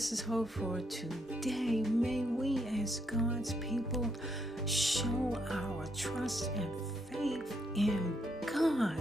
this is hope for today. May we, as God's people, show our trust and faith in God.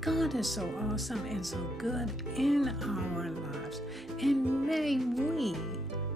God is so awesome and so good in our lives. And may we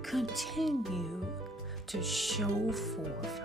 continue to show forth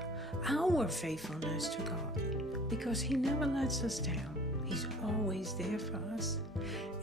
our faithfulness to God because He never lets us down. He's always there for us.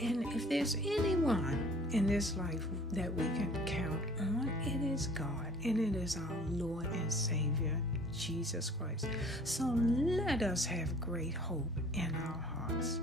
And if there's anyone in this life that we can count on, it is God and it is our Lord and Savior, Jesus Christ. So let us have great hope in our hearts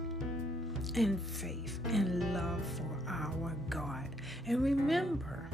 and faith and love for our God. And remember,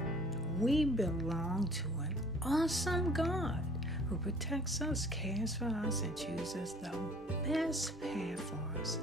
we belong to an awesome God who protects us, cares for us, and chooses the best path for us.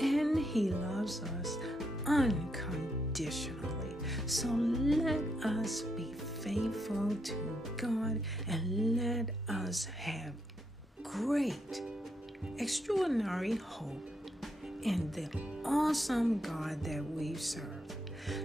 And He loves us unconditionally. So let us be faithful to God and let us have great, extraordinary hope in the awesome God that we serve.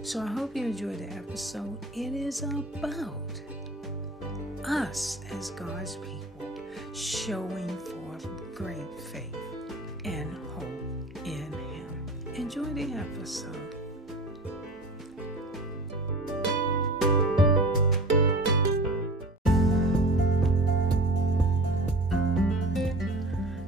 So I hope you enjoyed the episode. It is about us as God's people showing forth great faith Enjoy the episode.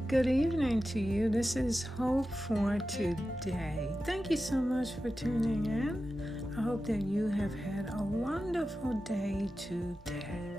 Good evening to you. This is Hope for Today. Thank you so much for tuning in. I hope that you have had a wonderful day today.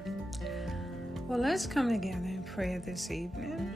Well, let's come together in prayer this evening.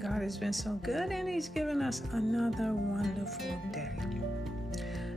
God has been so good and He's given us another wonderful day.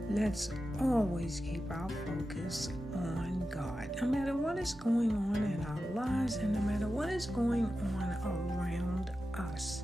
Let's always keep our focus on God. No matter what is going on in our lives and no matter what is going on around us,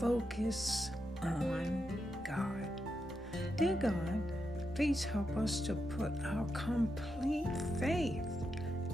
focus on God. Dear God, please help us to put our complete faith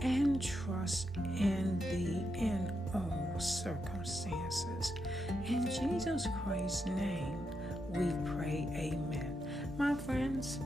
and trust in Thee in all circumstances. In Jesus Christ's name, we pray, Amen. My friends,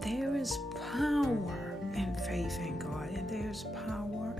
there is power in faith in God, and there's power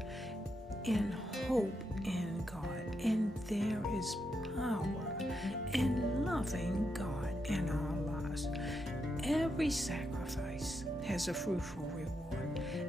in hope in God, and there is power in loving God in our lives. Every sacrifice has a fruitful reward.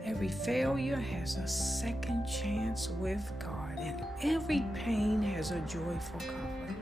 Every failure has a second chance with God, and every pain has a joyful comfort.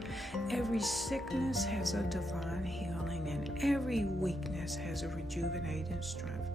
Every sickness has a divine healing, and every weakness has a rejuvenating strength.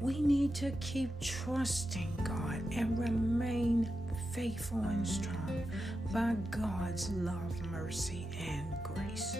We need to keep trusting God and remain faithful and strong by God's love, mercy, and grace.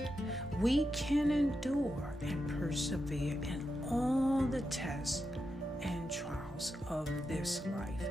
We can endure and persevere in all the tests trials of this life.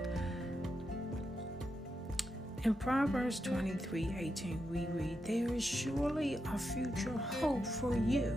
In Proverbs 23 18, we read, There is surely a future hope for you,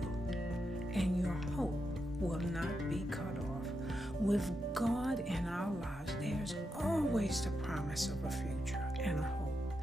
and your hope will not be cut off. With God in our lives, there's always the promise of a future and a hope.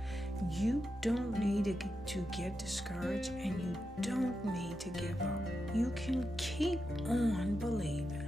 You don't need to get discouraged and you don't need to give up. You can keep on believing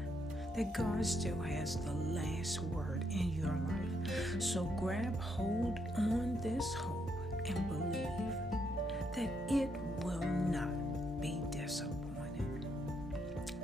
that God still has the last word in your life. So grab hold on this hope and believe that it will not be disappointed.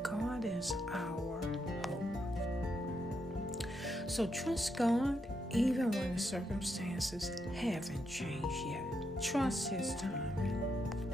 God is our hope. So trust God even when the circumstances haven't changed yet. Trust His timing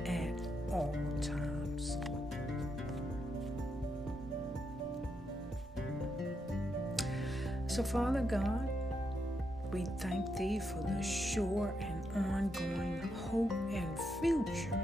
at all times. So, Father God, we thank Thee for the sure and ongoing hope and future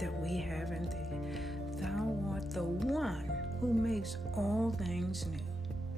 that we have in Thee. Thou art the one who makes all things new,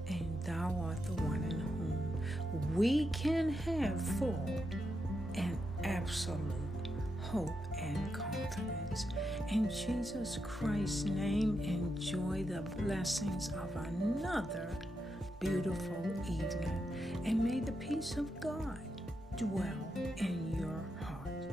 and Thou art the one in whom we can have full and absolute hope and confidence. In Jesus Christ's name, enjoy the blessings of another beautiful evening. And may the peace of God dwell in your heart.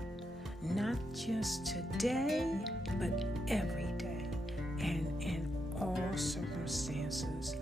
Not just today, but every day and in all circumstances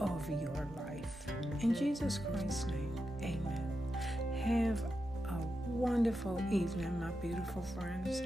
of your life. In Jesus Christ's name, amen. Have a wonderful evening, my beautiful friends.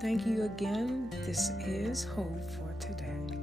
Thank you again. This is Hope for Today.